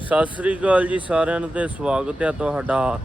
ਸਤਿ ਸ੍ਰੀ ਅਕਾਲ ਜੀ ਸਾਰਿਆਂ ਨੂੰ ਤੇ ਸਵਾਗਤ ਹੈ ਤੁਹਾਡਾ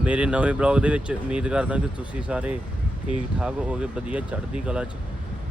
ਮੇਰੇ ਨਵੇਂ ਬਲੌਗ ਦੇ ਵਿੱਚ। ਉਮੀਦ ਕਰਦਾ ਕਿ ਤੁਸੀਂ ਸਾਰੇ ਠੀਕ ਠਾਕ ਹੋਵੋਗੇ, ਵਧੀਆ ਚੜ੍ਹਦੀ ਕਲਾ 'ਚ।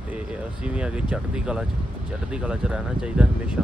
ਤੇ ਅਸੀਂ ਵੀ ਅੱਗੇ ਚੜ੍ਹਦੀ ਕਲਾ 'ਚ, ਚੜ੍ਹਦੀ ਕਲਾ 'ਚ ਰਹਿਣਾ ਚਾਹੀਦਾ ਹਮੇਸ਼ਾ।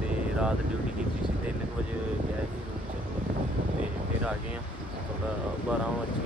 ਤੇ ਰਾਤ ਡਿਊਟੀ ਕੀਤੀ ਸੀ 3 ਵਜੇ ਗਏ ਸੀ ਰੂਮ 'ਚ। ਤੇ ਫਿਰ ਆ ਗਏ ਆ ਥੋੜਾ 12 ਵਜੇ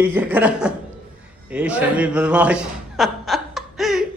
ਕੀ ਚੱਕਰ ਆ? ਇਹ ਸ਼ਮੀ ਬਦਮਾਸ਼।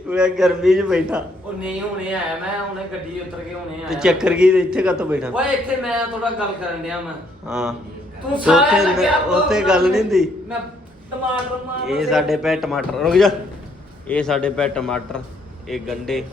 ਪੂਰਾ ਗਰਮੀ 'ਚ ਬੈਠਾ। ਉਹ ਨਹੀਂ ਹੁਣੇ ਆਇਆ ਮੈਂ ਹੁਣੇ ਗੱਡੀ ਉਤਰ ਕੇ ਹੁਣੇ ਤੇ ਆਇਆ। ਚੱਕਰ ਕੀ ਇੱਥੇ ਕਾਤੋਂ ਬੈਠਾ? ਓਏ ਇੱਥੇ ਮੈਂ ਥੋੜਾ ਗੱਲ ਕਰਨ ਡਿਆ ਮੈਂ ਹਾਂ। ਤੂੰ ਤੇ ਸਾਰਾ ਉੱਥੇ- ਲੱਗਿਆ ਉੱਥੇ ਗੱਲ ਨਹੀਂ ਹੁੰਦੀ। ਮੈਂ ਟਮਾਟਰ ਮਾਰ ਇਹ ਸਾਡੇ ਪੈ ਟਮਾਟਰ ਰੁਕ ਜਾ। ਇਹ ਸਾਡੇ ਪੈ ਟਮਾਟਰ ਇਹ ਗੰਡੇ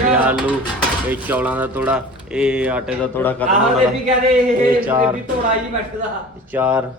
ਇਹ ਆਲੂ ਇਹ ਚੌਲਾਂ ਦਾ ਤੋੜਾ ਇਹ ਆਟੇ ਦਾ ਤੋੜਾ ਖਤਮ ਆਹ ਬੇਬੀ ਵਾਲਾ ਕਹਿੰਦੇ ਇਹ ਇਹ ਚਾਰ। ਬੇਬੀ ਤੋੜਾ ਹੀ ਮਟਕਦਾ। ਚਾਰ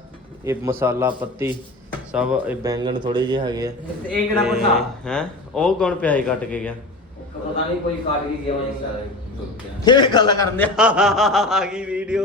ਇਹ ਮਸਾਲਾ ਪੱਤੀ ਸਭ ਇਹ ਬੈਂਗਣ ਥੋੜੇ ਜਿਹੇ ਹੈਗੇ ਆ। ਇਹ ਕਿਹੜਾ ਪੱਠਾ? ਹੈ? ਉਹ ਕੌਣ ਪਿਆਜ਼ ਕੱਟ ਕੇ ਗਿਆ? ਪਤਾ ਨਹੀਂ ਕੋਈ ਕਾਟ ਕੇ ਗਿਆ ਹੋਏਗਾ ਇਹ ਗੱਲ ਕਰਦੇ ਆ ਆ ਗਈ ਵੀਡੀਓ।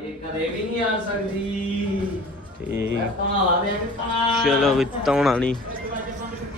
ਇਹ ਕਦੇ ਵੀ ਨਹੀਂ ਆ ਸਕਦੀ। ਠੀਕ। ਧਾਲਾ ਦੇ ਕੇ ਧਾਲਾ। ਚਲੋ ਵੀ ਧੌਣਾ ਨਹੀਂ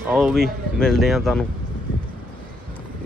ਆਓ ਵੀ ਮਿਲਦੇ ਆ ਤੁਹਾਨੂੰ।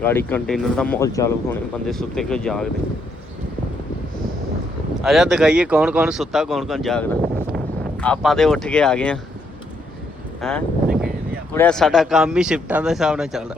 ਗਾੜੀ ਕੰਟੇਨਰ ਦਾ ਮਾਹੌਲ ਚਾਲੂ ਹੋਣੇ ਬੰਦੇ ਸੁੱਤੇ ਕਿ ਜਾਗਦੇ? ਆਜਾ ਦਿਖਾਈਏ ਕੌਣ ਕੌਣ ਸੁੱਤਾ ਕੌਣ ਕੌਣ ਜਾਗਦਾ। ਆਪਾਂ ਤੇ ਉੱਠ ਕੇ ਆ ਗਏ ਆ। ਹੈ? ਕੁੜਿਆ ਸਾਡਾ ਕੰਮ ਹੀ ਸ਼ਿਫਟਾਂ ਦੇ ਹਿਸਾਬ ਨਾਲ ਚੱਲਦਾ।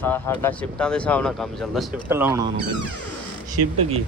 ਸਾਡਾ ਸ਼ਿਫਟਾਂ ਦੇ ਹਿਸਾਬ ਨਾਲ ਕੰਮ ਚੱਲਦਾ। ਸ਼ਿਫਟ ਲਾਉਣਾ ਉਹਨੂੰ ਕਹਿੰਦੇ ਸ਼ਿਫਟ ਕੀ?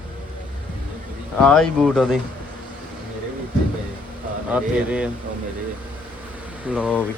ਆ ਹੀ ਬੂਟ ਉਹਦੇ। ਮੇਰੇ ਵੀ ਇੱਥੇ ਪਏ। ਆ ਤੇਰੇ ਆ। ਮੇਰੇ ਲੋ ਵੀ।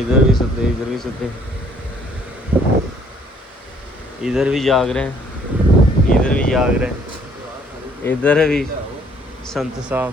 ਇਧਰ ਵੀ ਸੁੱਤੇ ਇਧਰ ਵੀ ਸੁੱਤੇ ਇਧਰ ਵੀ ਜਾਗ ਰਹੇ। ਇਧਰ ਵੀ ਜਾਗ ਰਹੇ। ਇਧਰ ਵੀ। ਸੰਤ ਸਾਹਿਬ।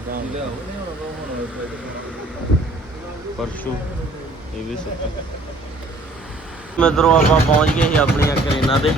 ਪਰਸ਼ੂ ਇਹ ਵੀ ਸੱਤ ਮਿੱਤਰੋ ਆਪਾਂ ਪਹੁੰਚ ਗਏ ਸੀ ਆਪਣੀਆਂ ਕਰੇਨਾ ਦੇ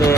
ਤੇ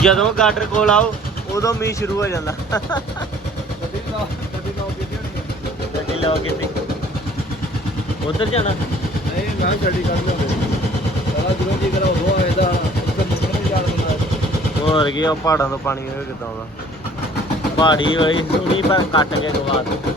ਜਦੋਂ ਗਾਟਰ ਕੋਲ ਆਓ ਉਦੋਂ ਮੀਂਹ ਸ਼ੁਰੂ ਹੋ ਜਾਂਦਾ। ਗੱਡੀ ਲਾ ਗੱਡੀ ਲਾ ਕੇ ਹੋਣੀ ਗੱਡੀ ਲਾ ਕੇ ਉਧਰ ਜਾਣਾ? ਨਹੀਂ ਮੈਂ ਗੱਡੀ ਕਰ ਲਾਂ ਸਾਰਾ ਜਦੋਂ ਜੀ ਕਰਾ ਉਦੋਂ ਆਏਦਾ ਹੋਰ ਗਿਆ ਪਹਾੜਾਂ ਤੋਂ ਪਾਣੀ ਹੋਵੇ ਆਉਂਦਾ ਪਹਾੜੀ ਹੋਈ, ਸੁਣੀ ਪਰ ਕੱਟ ਕੇ ਗਵਾ ਦਿੱਤੀ।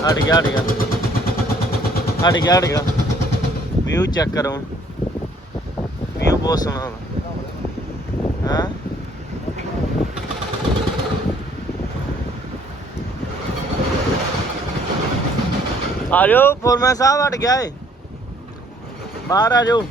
ਹਟ ਗਿਆ ਹਟ ਗਿਆ। ਹਟ ਗਿਆ ਹਟ ਗਿਆ। ਵਿਊ ਚੈੱਕ ਕਰੋ ਵਿਊ ਬਹੁਤ ਸੋਹਣਾ ਵਾ ਹਾਂ? ਆ ਜਾਓ, ਫੋਰਮੈਨ ਸਾਹਿਬ ਹਟ ਗਿਆ ਏ। ਬਾਹਰ ਆ ਜਾਓ।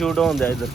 ਸ਼ੂਟ ਹੁੰਦਾ ਇੱਧਰ।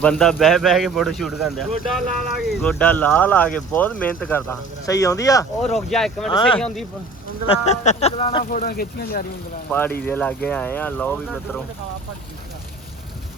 ਬੰਦਾ ਬਹਿ ਬਹਿ ਕੇ ਫੋਟੋ ਸ਼ੂਟ ਕਰਦਾ ਗੋਡਾ ਲਾ ਲਾ ਕੇ ਗੋਡਾ ਲਾ ਲਾ ਕੇ ਬਹੁਤ ਮਿਹਨਤ ਕਰਦਾ। ਸਹੀ ਆਉਂਦੀ ਆ? ਉਹ ਰੁਕ ਜਾ ਇੱਕ ਮਿੰਟ। ਸਹੀ ਹੁੰਦੀ ਉਂਗਲਾਂ ਉਂਗਲਾਂ ਨਾਲ ਫੋਟੋਆਂ ਖਿੱਚੀਆਂ ਜਾ ਰਹੀਆਂ ਉਂਗਲਾਂ। ਪਹਾੜੀ ਦੇ ਲਾਗੇ ਆਏ ਆ ਲਓ ਵੀ ਮਿੱਤਰੋ।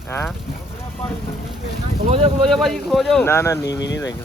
ਹੈਂ? ਖਲੋ ਜਾ ਖਲੋ ਜਾ ਭਾਜੀ ਖਲੋ ਜਾ ਨਾ ਨਾ ਨੀਵੀਂ ਨਹੀਂ ਦੇਖ।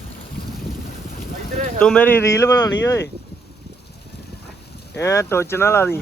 ਤੂੰ ਮੇਰੀ ਰੀਲ ਬਣਾਉਣੀ ਓਏ। ਇਹ ਟੋਚ ਨਾ ਲਾ ਦੀ।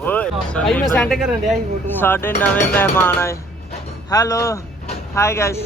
ਓਏ ਭਾਈ ਮੈਂ ਸੈਂਡ ਕਰਨ ਡਿਆ ਸੀ ਫੋਟੋ ਸਾਡੇ ਨਵੇਂ ਮਹਿਮਾਨ ਆਏ ਹੈਲੋ ਹਾਈ ਗਾਇਸ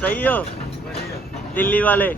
ਸਹੀ ਹੋ ਦਿੱਲੀ ਵਾਲੇ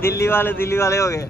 ਦਿੱਲੀ ਵਾਲੇ ਦਿੱਲੀ वाले हो गए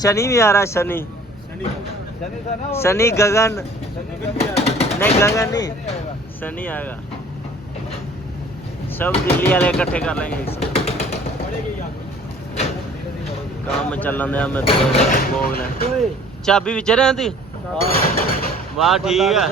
शनि भी आ रहा है शनि ਜਨੀ ਦਾ ਨਾ शनि गगन ਸ਼ਨੀ का भी आ रहा है। नहीं गगन काम ਚੱਲਣ ਦਿਆ ਮੈਂ ਤੇ ਭੋਗ ਲੈ ਚਾਬੀ ਵਿੱਚ ਰਹਿੰਦੀ ਵਾਹ ਠੀਕ ਹੈ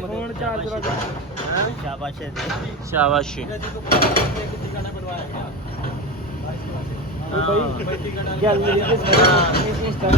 ਹੁਣ ਚਾਰ ਜਰਾ ਸ਼ਾਬਾਸ਼ ਸ਼ਾਬਾਸ਼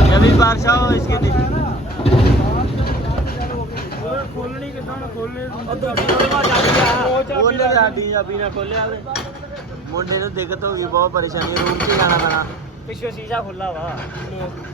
कभी बारिश हो इसके दिन ਖੋਲਣੀ ਕਿਦਾਂ ਹੁਣ ਖੋਲਣੇ ਉਹ ਦੂਜੀ ਨੂੰ ਮਾ ਚੱਲ ਗਿਆ ਉਹਨੇ ਸਾਡੀ ਚਾਬੀ ਨਾ ਖੋਲਿਆ ਤੇ ਮੁੰਡੇ ਨੂੰ ਦਿੱਕਤ ਹੋ ਗਈ ਬਹੁਤ ਪਰੇਸ਼ਾਨੀ ਰੂਮ 'ਚ ਜਾਣਾ ਪੈਣਾ ਪਿੱਛੋਂ ਸ਼ੀਸ਼ਾ ਖੁੱਲਾ ਵਾ।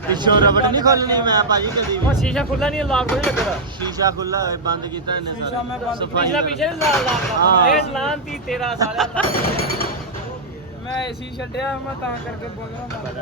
ਪਿੱਛੋਂ ਰਬੜ ਨਹੀਂ ਖੋਲਣੀ ਮੈਂ ਭਾਜੀ ਕਦੀ ਉਹ ਵੀ ਸ਼ੀਸ਼ਾ ਖੁੱਲਾ ਨਹੀਂ ਲਾਕ ਨਹੀਂ ਲੱਗਦਾ ਸ਼ੀਸ਼ਾ ਖੁੱਲਾ ਹੋਏ ਬੰਦ ਕੀਤਾ ਇਹਨੇ ਸ਼ੀਸ਼ਾ ਮੈਂ ਸਾਰਾ ਬੰਦ ਸਫ਼ਾਈ ਪਿਛਲਾ। ਪਿੱਛੇ ਲਾ ਲਾ ਹਾਂ। ਇਹ ਲਾਂਤੀ ਤੇਰਾ ਸਾਲਿਆ ਮੈਂ ਏਸੀ ਛੱਡਿਆ ਮੈਂ ਤਾਂ ਕਰਕੇ ਬੋਲਣਾ ਬੰਦ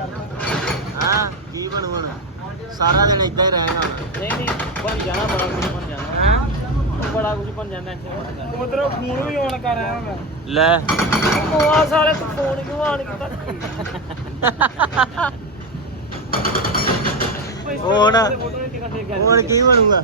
ਹਾਂ? ਕੀ ਬਣੂ ਹੁਣ? ਸਾਰਾ ਦਿਨ ਇਦਾਂ ਹੀ ਰਹੇਗਾ ਨਹੀਂ ਨਹੀਂ ਬਣ ਜਾਣਾ ਬੜਾ ਕੁਝ ਬਣ ਜਾਣਾ। ਹੈ? ਉਹ ਬੜਾ ਕੁਝ ਬਣ ਜਾਂਦਾ ਇੱਥੇ ਮਤਲਬ ਫੋਨ ਵੀ ਆਨ ਕਰ ਆਇਆ ਮੈਂ। ਲੈ। ਮੋਆ ਸਾਲੇ ਤੂੰ ਫੋਨ ਕਿਉਂ ਆਨ ਕੀਤਾ? ਹੁਣ ਹੁਣ ਕੀ ਬਣੂਗਾ?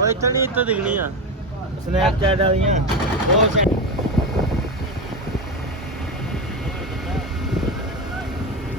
ਉਹ ਇੱਥੇ ਨਹੀਂ ਇੱਥੇ ਦਿਖਣੀ ਆ। ਸਨੈਪਚੈਟ ਵਾਲੀਆਂ। ਬਹੁਤ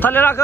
ਥੱਲੇ ਰੱਖ।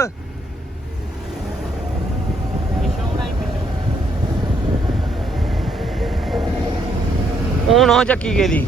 ਉਹ ਨਾ ਚੱਕੀ ਕੇ ਦੀ।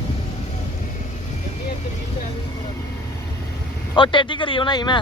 ਉਹ ਟੇਡੀ ਕਰੀ ਬਣਾਈ ਮੈਂ।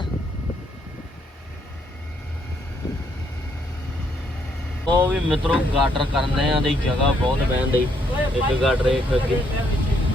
ਉਹ ਵੀ ਮਿੱਤਰੋ ਗਾਟਰ ਕਰਨੇ ਆ, ਦੀ ਜਗ੍ਹਾ ਬਹੁਤ ਬਹਿਣ ਦੀ। ਇੱਕ ਗਾਟਰ ਇੱਕ ਅੱਗੇ।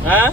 ਹੈ?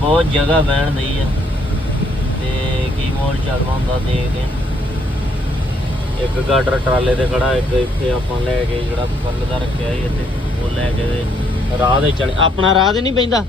ਬਹੁਤ ਜਗ੍ਹਾ ਬਹਿਣ ਦੀ ਆ। ਤੇ ਕੀ ਮੋਲ ਚੱਲਦਾ ਹੁੰਦਾ ਦੇਖਦੇ ਇੱਕ ਗਾਟਰ ਟਰਾਲੇ ਤੇ ਖੜਾ, ਇੱਕ ਇੱਥੇ ਆਪਾਂ ਲੈ ਕੇ ਜਿਹੜਾ ਫੁੱਲ ਦਾ ਰੱਖਿਆ ਸੀ ਇੱਥੇ, ਉਹ ਲੈ ਕੇ ਰਾਹ ਦੇ ਚਲੇ। ਆਪਣਾ ਰਾਹ ਤੇ ਨਹੀਂ ਪੈਂਦਾ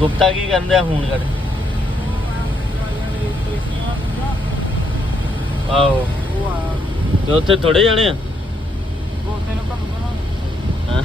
ਗੁਪਤਾ ਕੀ ਕਰਦੇ ਆ? ਹੁਣ ਕੱਢ ਆਹੋ। ਤੇ ਉੱਥੇ ਥੋੜੇ ਜਾਣੇ ਆ? ਹਾਂ।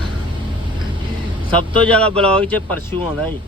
ਸਭ ਤੋਂ ਜ਼ਿਆਦਾ ਬਲੌਗ 'ਚ ਪਰਸ਼ੂ ਆਉਂਦਾ ਜੀ।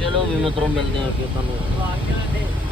ਚਲੋ ਵੀ ਮਿੱਤਰੋ ਮਿਲਦੇ ਆ ਕਿ ਤੁਹਾਨੂੰ।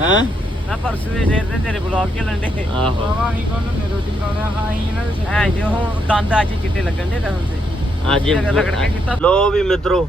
ਹੈਂ? ਮੈਂ ਪਰਸੋਂ ਦੇ ਸਿਰ ਤੇ ਤੇਰੇ ਬਲੌਗ ਚੱਲਣ ਦੇ ਆਹੋ। ਅਸੀਂ ਕੋਲ ਨੇ ਰੋਟੀ ਖਾਣੇ ਹਾਂ ਅਸੀਂ ਇਹਨਾਂ ਦੇ ਐ ਜੋ ਹੁਣ ਦੰਦ ਅੱਜ ਚਿੱਟੇ ਲੱਗਣ ਦੇ ਕਸਮ ਤੇ। ਅੱਜ। ਲੋ ਵੀ ਮਿੱਤਰੋ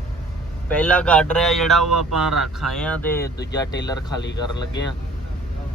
ਪਹਿਲਾ ਗਾਡਰ ਆ ਜਿਹੜਾ ਉਹ ਆਪਾਂ ਰੱਖ ਆਏ ਆ ਤੇ ਦੂਜਾ ਟੇਲਰ ਖਾਲੀ ਕਰਨ ਲੱਗੇ ਆ।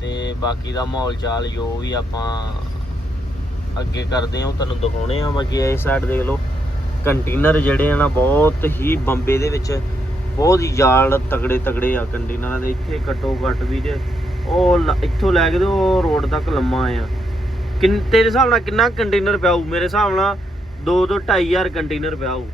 ਤੇ ਬਾਕੀ ਦਾ ਮਾਹੌਲ ਚਾਲ ਜੋ ਵੀ ਆਪਾਂ ਅੱਗੇ ਕਰਦੇ ਆ ਉਹ ਤੁਹਾਨੂੰ ਦਿਖਾਉਣੇ ਆ। ਬਾਕੀ ਇਸ ਸਾਈਡ ਦੇਖ ਲਓ ਕੰਟੇਨਰ ਜਿਹੜੇ ਆ ਨਾ ਬਹੁਤ ਹੀ ਬੰਬੇ ਦੇ ਵਿੱਚ ਬਹੁਤ ਹੀ ਜਾਲ ਤਗੜੇ ਤਗੜੇ ਆ ਕੰਟੇਨਰਾਂ ਦੇ। ਇੱਥੇ ਘੱਟੋ ਘੱਟ ਵੀ ਜੇ ਉਹ ਇੱਥੋਂ ਲੈ ਕੇ ਤੇ ਉਹ ਰੋਡ ਤੱਕ ਲੰਮਾ ਆ। ਕਿੰਨ ਤੇਰੇ ਹਿਸਾਬ ਨਾਲ ਕਿੰਨਾ ਕੰਟੇਨਰ ਪਿਆ ਮੇਰੇ ਹਿਸਾਬ ਨਾਲ 2 ਤੋਂ 2500 ਕੰਟੇਨਰ ਪਿਆ ਹੋਊ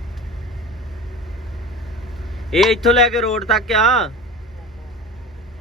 ਇਹ ਇੱਥੋਂ ਲੈ ਕੇ ਰੋਡ ਤੱਕ ਆ?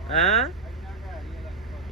ਹੈ?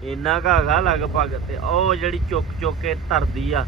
ਇੰਨਾ ਕੁ ਲਗਭਗ ਤੇ ਉਹ ਜਿਹੜੀ ਚੁੱਕ ਚੁੱਕ ਕੇ ਧਰਦੀ ਆ,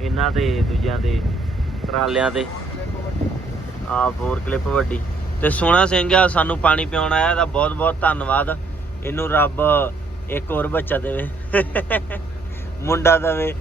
ਇਹਨਾਂ ਦੇ, ਦੂਜਿਆਂ ਦੇ, ਟਰਾਲਿਆਂ ਤੇ ਆ ਫੋਰ ਕਲਿੱਪ ਵੱਡੀ। ਤੇ ਸੋਹਣਾ ਸਿੰਘ ਆ, ਸਾਨੂੰ ਪਾਣੀ ਪਿਆਉਣ ਆਇਆ ਦਾ ਬਹੁਤ ਬਹੁਤ ਧੰਨਵਾਦ। ਇਹਨੂੰ ਰੱਬ ਇੱਕ ਹੋਰ ਬੱਚਾ ਦੇਵੇ। ਮੁੰਡਾ ਦੇਵੇ।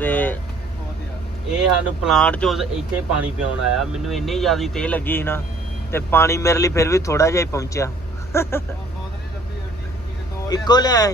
ਤੇ ਇਹ ਸਾਨੂੰ ਪਲਾਂਟ ਚੋਂ ਇੱਥੇ ਪਾਣੀ ਪਿਆਉਣ ਆਇਆ। ਮੈਨੂੰ ਇੰਨੀ ਜ਼ਿਆਦੀ ਤੇ ਲੱਗੀ ਸੀ ਨਾ ਤੇ ਪਾਣੀ ਮੇਰੇ ਲਈ ਫਿਰ ਵੀ ਥੋੜਾ ਜਿਹਾ ਹੀ ਪਹੁੰਚਿਆ। ਇੱਕੋ ਲਿਆ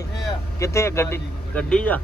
ਕਿੱਥੇ? ਗੱਡੀ ਗੱਡੀ ਜਾ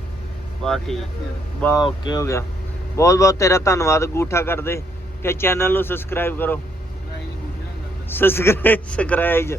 ਵਾਹ ਠੀਕ। ਵਾਹ ਓਕੇ ਹੋ ਗਿਆ। ਬਹੁਤ ਬਹੁਤ ਤੇਰਾ ਧੰਨਵਾਦ ਗੂਠਾ ਕਰ ਦੇ ਕਿ ਚੈਨਲ ਨੂੰ ਸਬਸਕ੍ਰਾਈਬ ਕਰੋ। ਸਬਸਕ੍ਰਾਈਬ ਸਬਸਕ੍ਰਾਈਬ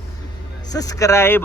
ਸਬਸਕ੍ਰਾਈਬ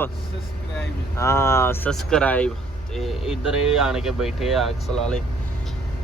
ਹਾਂ ਸਬਸਕ੍ਰਾਈਬ ਤੇ ਇੱਧਰ ਇਹ ਆਣ ਕੇ ਬੈਠੇ ਆ ਐਕਸਲ ਵਾਲੇ।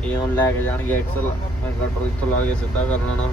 ਇਹ ਹੁਣ ਲੈ ਕੇ ਜਾਣਗੇ ਐਕਸਲ ਮੈਂ ਕਟਰ ਇੱਥੋਂ ਲਾ ਕੇ ਸਿੱਧਾ ਕਰ ਲੈਣਾ।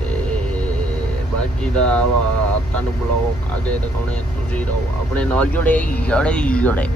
ਤੇ ਬਾਕੀ ਦਾ ਵਾ, ਤੁਹਾਨੂੰ ਬਲੌਗ ਅੱਗੇ ਦਿਖਾਉਣੇ ਤੁਸੀਂ ਰਹੋ ਆਪਣੇ ਨਾਲ ਜੁੜੇ, ਜੜੇ ਜੜੇ।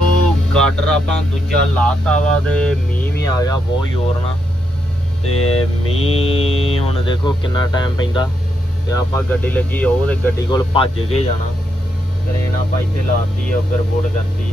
ਉਹ ਗਾਡਰ ਆਪਾਂ ਦੂਜਾ ਲਾਤਾ ਵਾ ਤੇ ਮੀਂਹ ਵੀ ਆ ਗਿਆ, ਬਹੁਤ ਜ਼ੋਰ ਨਾਲ। ਤੇ ਮੀਂਹ ਹੁਣ ਦੇਖੋ ਕਿੰਨਾ ਟਾਈਮ ਪੈਂਦਾ। ਤੇ ਆਪਾਂ ਗੱਡੀ ਲੱਗੀ, ਉਹ ਤੇ ਗੱਡੀ ਕੋਲ ਭੱਜ ਕੇ ਜਾਣਾ। ਕਰੇਨ ਆਪਾਂ ਇੱਥੇ ਲਾਤੀ ਆ ਉੱਪਰ ਰਿਪੋਰਟ ਕਰਤੀ।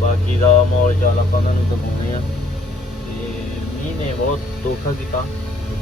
ਬਾਕੀ ਦਾ ਮਾਹੌਲ ਚਾਲ ਆਪਾਂ ਤੁਹਾਨੂੰ ਦਿਖਾਉਂਦੇ ਆ ਤੇ ਮੀਂਹ ਨੇ ਬਹੁਤ ਧੋਖਾ ਕੀਤਾ।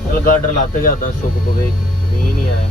ਚਲ ਗਾਡਰ ਲੱਤ ਗਿਆ ਤਾਂ ਸੁੱਕ ਪਵੇ, ਮੀਂਹ ਨਹੀਂ ਆਇਆ।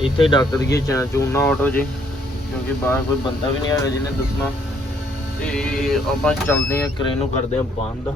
ਇੱਥੇ ਡੱਕ ਦਈਏ ਚੈਨ ਚੂਨਾ ਆਟੋ ਜੇ, ਕਿਉਂਕਿ ਬਾਹਰ ਕੋਈ ਬੰਦਾ ਵੀ ਨਹੀਂ ਆਇਆ ਜਿਹਨੇ ਦੱਸਣਾ। ਤੇ ਆਪਾਂ ਚੱਲਦੇ ਆ ਕਰੇਨ ਨੂੰ ਕਰਦੇ ਆ ਬੰਦ।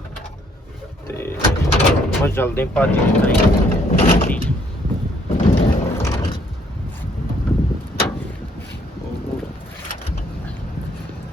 ਤੇ ਆਪਾਂ ਚੱਲਦੇ ਆ ਭੱਜ ਕੇ ਕਰੇਨ ਠੀਕ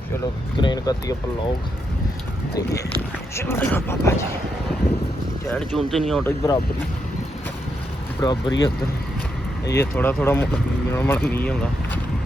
ਚਲੋ ਕਰੇਨ ਕਰਤੀ ਆਪਾਂ ਲੋਕ। ਤੇ ਚਲੋ ਪਾਪਾ ਜੀ ਚੈਨ ਚੂਨ ਨਹੀਂ ਆਟੋ ਹੀ ਬਰਾਬਰ ਉੱਧਰ। ਇਹ ਥੋੜਾ ਥੋੜਾ ਮੋੜਾ ਮੋੜਾ ਮੀਂਹ ਹੁੰਦਾ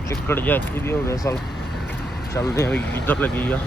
ਚਿੱਕੜ ਜਿਹਾ ਇੱਥੇ ਵੀ ਹੋ ਗਿਆ ਸਾਲ। ਚੱਲਦੇ ਆ ਇੱਧਰ ਲੱਗੀ ਆ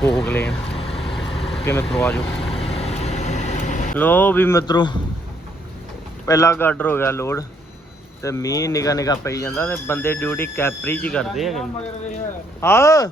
ਭੋਗ ਲੈਣ। ਕਿ ਮਿੱਤਰੋ ਆਜੋ ਲੋ ਵੀ ਮਿੱਤਰੋ, ਪਹਿਲਾ ਗਾਰਡਰ ਹੋ ਗਿਆ ਲੋਡ। ਤੇ ਮੀਂਹ ਨਿਗਾ ਨਿਗਾ ਪਈ ਜਾਂਦਾ ਤੇ ਬੰਦੇ ਡਿਊਟੀ ਕੈਪਰੀ ਚ ਕਰਦੇ ਆ ਹਾਂ।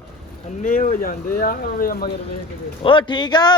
ਅੰਨੇ ਹੋ ਜਾਂਦੇ ਆ ਵੇ ਮਗਰ ਵੇਖ ਕੇ ਉਹ ਠੀਕ ਆ।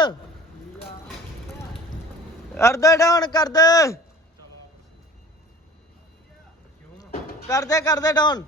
ਕਰ ਡਾਊਨ ਕਰ ਦੇ ਕਰ ਦੇ ਡਾਊਨ।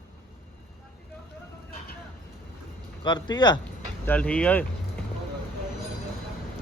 ਕਰਤੀ ਆ। ਚੱਲ ਠੀਕ ਆ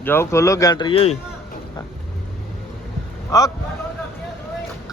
ਜਾਓ, ਖੋਲੋ ਗੈਂਟਰੀ ਹੋਈ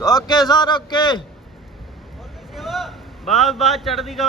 ਓਕੇ ਸਰ, ਓਕੇ। ਬਸ ਬਸ ਚੜਦੀ ਗਾ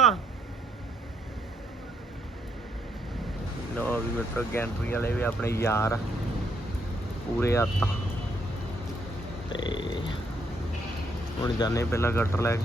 ਲੋ ਵੀ ਮਿੱਤਰ ਗੈਂਟਰੀ ਵਾਲੇ ਵੀ ਆਪਣੇ ਯਾਰ ਪੂਰੇ ਹੱਥ ਤੇ ਹੁਣ ਜਾਣੇ ਪਹਿਲਾਂ ਗਟਰ ਲੈ ਕੇ।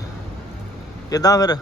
ਕਿੱਦਾਂ ਫਿਰ?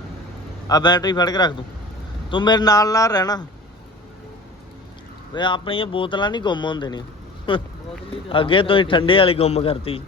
ਆ ਬੈਟਰੀ ਫੜ ਕੇ ਰੱਖ ਦੂੰ। ਤੂੰ ਮੇਰੇ ਨਾਲ ਨਾਲ ਰਹਿਣਾ। ਵੇ ਆਪਣੀਆਂ ਬੋਤਲਾਂ ਨਹੀਂ ਗੁੰਮ ਹੁੰਦੇ ਨੇ ਅੱਗੇ ਤੋਂ ਹੀ ਠੰਡੇ ਵਾਲੀ ਗੁੰਮ ਕਰਤੀ।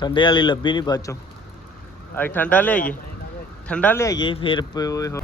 ਠੰਡੇ ਵਾਲੀ ਲੱਭੀ ਨਹੀਂ ਬਾਚੋਂ ਅੱਜ ਠੰਡਾ ਲਿਆਈਏ। ਠੰਡਾ ਲਿਆਈਏ, ਫਿਰ ਪਿਓ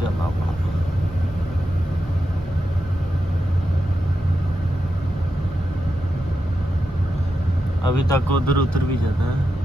ਪਹਿਲਾ ਗਟਰ ਚੱਲਦਾ ਆਪਣਾ अभी तक उधर उतर भी जाता है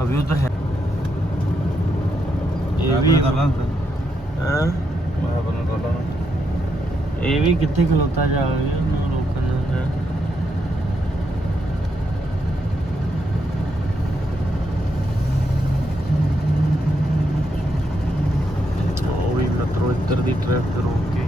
अभी उधर है ये भी हाँ? ਇਹ ਵੀ ਕਿੱਥੇ ਖਲੋਤਾ ਜਾ ਗਿਆ ਉਹਨੂੰ ਰੋਕਣ ਦਾ ਉਹ ਵੀ ਮਤਰੋ ਇੱਧਰ ਦੀ ਟ੍ਰੈਫਿਕ ਰੋਕ ਕੇ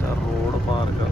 ਤਾਂ ਰੋਡ ਪਾਰ ਕਰ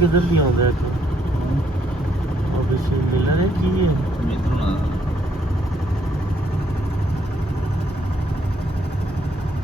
ਕਿੱਧਰ ਦੀ ਆਉਂਦਾ ਇੱਕ ਆ ਬਿਸੇ ਮਿਲਰ ਹੈ ਕੀ ਹੈ? ਮਿੱਤਰੋਂ ਨਾ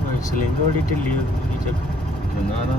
ਉਹ ਸਲਿੰਗ ਬੜੀ ਢਿੱਲੀ ਹੋ ਗਈ ਚੱਲ ਚੰਗਾ ਨਾ।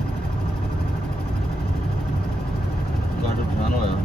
ਗਾੜੂ ਪਛਾਣ ਹੋਇਆ।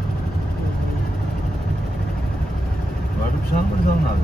ਗਾੜੂ ਪਛਾਣ ਬੜੀ ਸਾਹ ਨਾਲ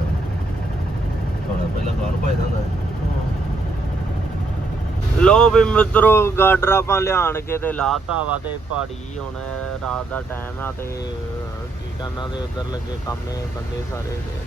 ਥੋੜਾ ਪਹਿਲਾਂ ਗਾੜੂ ਪਾਇਦਾ ਹੁੰਦਾ ਹੈ ਲੋ ਵੀ ਮਿੱਤਰੋ, ਗਾਡਰ ਆਪਾਂ ਲਿਆਣ ਕੇ ਤੇ ਲਾਤਾ ਵਾ ਤੇ ਪਹਾੜੀ ਹੁਣ ਰਾਤ ਦਾ ਟਾਈਮ ਆ ਤੇ, ਕੀ ਕਰਨਾ ਤੇ ਉਧਰ ਲੱਗੇ ਕੰਮੇ ਬੰਦੇ ਸਾਰੇ ਤੇ।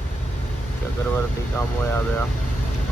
ਚੱਕਰਵਰਤੀ ਕੰਮ ਹੋਇਆ ਪਿਆ,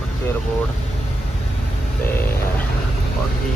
ਉੱਥੇ ਰਿਪੋਰਟ ਤੇ ਬਾਕੀ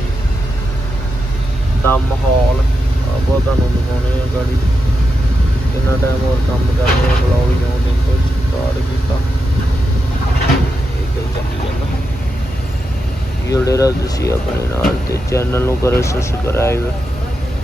ਦਾ ਮਾਹੌਲ ਬਹੁਤ ਤੁਹਾਨੂੰ ਦਿਖਾਉਣੇ ਆ ਗਾੜੀ। ਕਿੰਨਾ ਟਾਈਮ ਹੋਰ ਕੰਮ ਕਰਦੇ ਆ, ਬਲੌਗ ਜਿਉਂ ਦੇਖੋ ਸਟਾਰਟ ਕੀਤਾ। ਇਹ ਚੱਲੀ ਜਾਂਦਾ। ਜੁੜੇ ਰਹੋ ਤੁਸੀਂ ਆਪਣੇ ਨਾਲ ਤੇ ਚੈਨਲ ਨੂੰ ਕਰੋ ਸਬਸਕ੍ਰਾਈਬ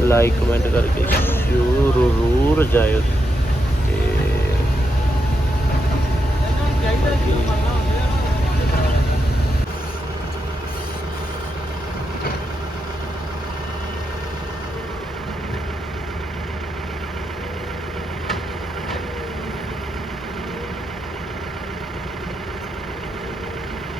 ਲਾਈਕ ਕਮੈਂਟ ਕਰਕੇ ਜ਼ਰੂਰ ਜਾਇਓ ਤੇ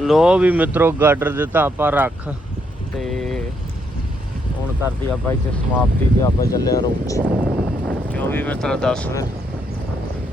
ਲੋ ਵੀ ਮਿੱਤਰੋ ਗਾਡਰ ਦਿੱਤਾ ਆਪਾਂ ਰੱਖ ਤੇ ਹੁਣ ਕਰਦੀ ਆਪਾਂ ਇੱਥੇ ਸਮਾਪਤੀ ਤੇ ਆਪਾਂ ਚੱਲੇ ਆ ਰੂਮ ਕਿਉਂ ਵੀ ਮਿੱਤਰ ਦੱਸ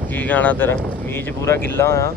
ਕੀ ਕਹਿਣਾ ਤੇਰਾ? ਮੀਂਹ ਚ ਪੂਰਾ ਗਿੱਲਾ ਹੋਇਆ।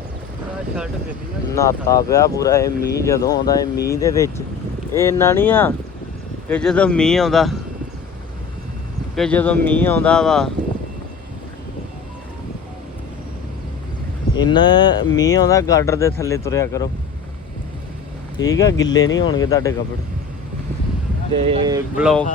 ਨਾਤਾ ਪਿਆ ਪੂਰਾ ਇਹ ਮੀਂਹ ਜਦੋਂ ਆਉਂਦਾ, ਇਹ ਮੀਂਹ ਦੇ ਵਿੱਚ। ਇਹ ਇੰਨਾ ਨਹੀਂ ਆ ਕਿ ਜਦੋਂ ਮੀਂਹ ਆਉਂਦਾ, ਕਿ ਜਦੋਂ ਮੀਂਹ ਆਉਂਦਾ ਵਾ। ਇਹਨਾਂ ਮੀਂਹ ਆਉਂਦਾ ਗਾਡਰ ਦੇ ਥੱਲੇ ਤੁਰਿਆ ਕਰੋ। ਠੀਕ ਹੈ ਗਿੱਲੇ ਨਹੀਂ ਹੋਣਗੇ ਤੁਹਾਡੇ ਕੱਪੜੇ। ਤੇ ਬਲੌਗ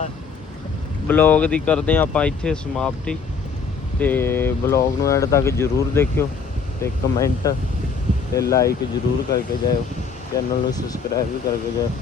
ਬਲੌਗ ਦੀ ਕਰਦੇ ਹਾਂ ਆਪਾਂ ਇੱਥੇ ਸਮਾਪਤੀ। ਤੇ ਬਲੌਗ ਨੂੰ ਐਂਡ ਤੱਕ ਜਰੂਰ ਦੇਖਿਓ ਤੇ ਕਮੈਂਟ ਤੇ ਲਾਈਕ ਜਰੂਰ ਕਰਕੇ ਜਾਇਓ। ਚੈਨਲ ਨੂੰ ਸਬਸਕ੍ਰਾਈਬ ਵੀ ਕਰਕੇ ਜਾਇਓ।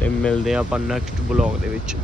ਤੇ ਮਿਲਦੇ ਹਾਂ ਆਪਾਂ ਨੈਕਸਟ ਬਲੌਗ ਦੇ ਵਿੱਚ।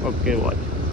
Okay bye.